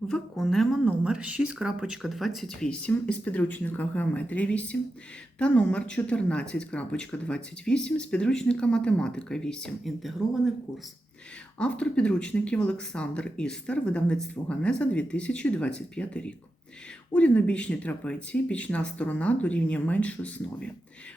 Виконуємо номер 6.28 із підручника Геометрія 8 та номер 14.28 з підручника Математика 8. Інтегрований курс. Автор підручників Олександр Істер, видавництво Ганеза 2025 рік. У рівнобічній трапеції бічна сторона дорівнює меншій основі,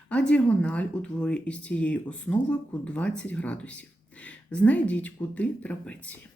а діагональ утворює із цією основою кут 20 градусів. Знайдіть кути трапеції.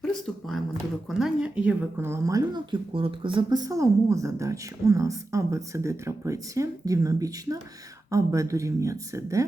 Приступаємо до виконання. Я виконала малюнок і коротко записала умову задачі. У нас ABCD трапеція, рівнобічна, АБ дорівнює CD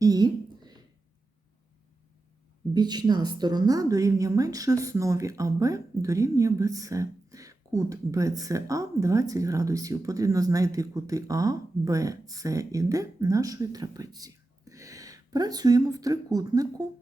і бічна сторона дорівнює меншій основі АБ дорівнює BC. Кут BCA 20 градусів. Потрібно знайти кути А, Б, С і Д нашої трапеції. Працюємо в трикутнику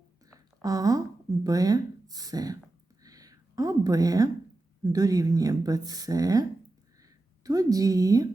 А, Б, С. АБ дорівнює БЦ, тоді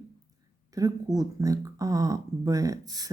трикутник АБЦ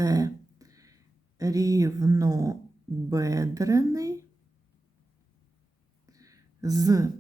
рівнобедрений з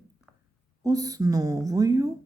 основою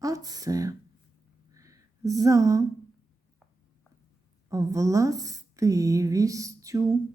АЦ за властивістю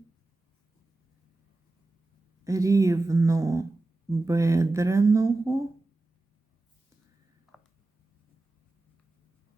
рівнобедреного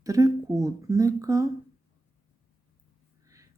трикутника.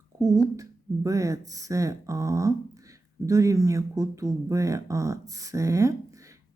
Кут BCA дорівнює куту BAC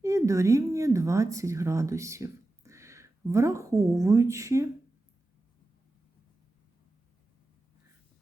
і дорівнює 20 градусів, враховуючи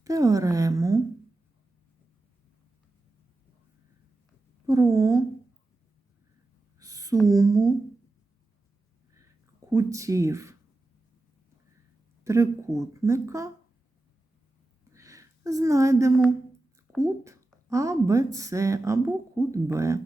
теорему про суму кутів трикутника знайдемо кут АБЦ або кут Б.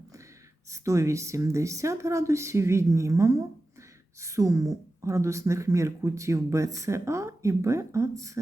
180 градусів віднімемо суму градусних мір кутів БЦА і БАЦ.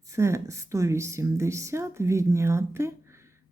Це 180 відняти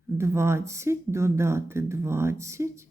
20, додати 20,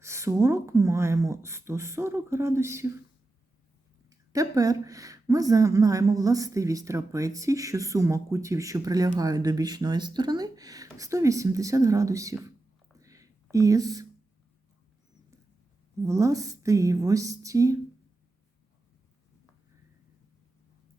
40, маємо 140 градусів. Тепер ми знаємо властивість трапеції, що сума кутів, що прилягають до бічної сторони, 180 градусів. Із властивості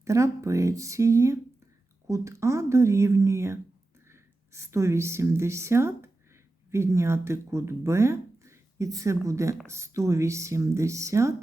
трапеції кут А дорівнює 180 відняти кут Б, і це буде 180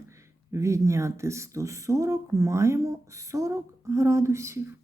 відняти 140, маємо 40 градусів.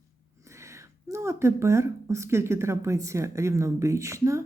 Ну, а тепер, оскільки трапеція рівнобічна,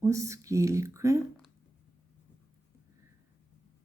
оскільки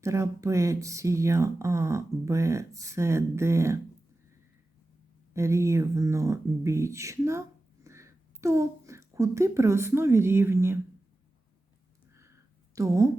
трапеція А, Б, С, Д рівнобічна, то кути при основі рівні, то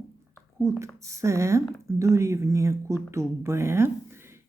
кут С дорівнює куту Б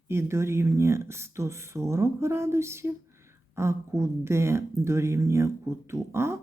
і дорівнює 140 градусів, а кут Д дорівнює куту А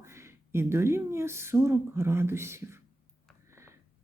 і дорівнює 40 градусів.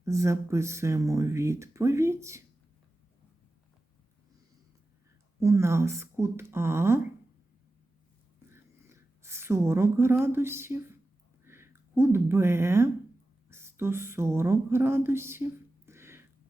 Записуємо відповідь. У нас кут А 40 градусів, кут Б 140 градусів,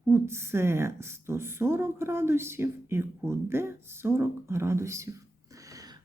кут С 140 градусів і кут Д 40 градусів.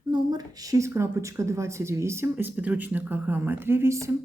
Номер 6.28 із підручника Геометрія 8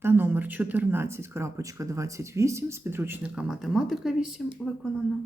та номер 14.28 з підручника Математика 8 виконано.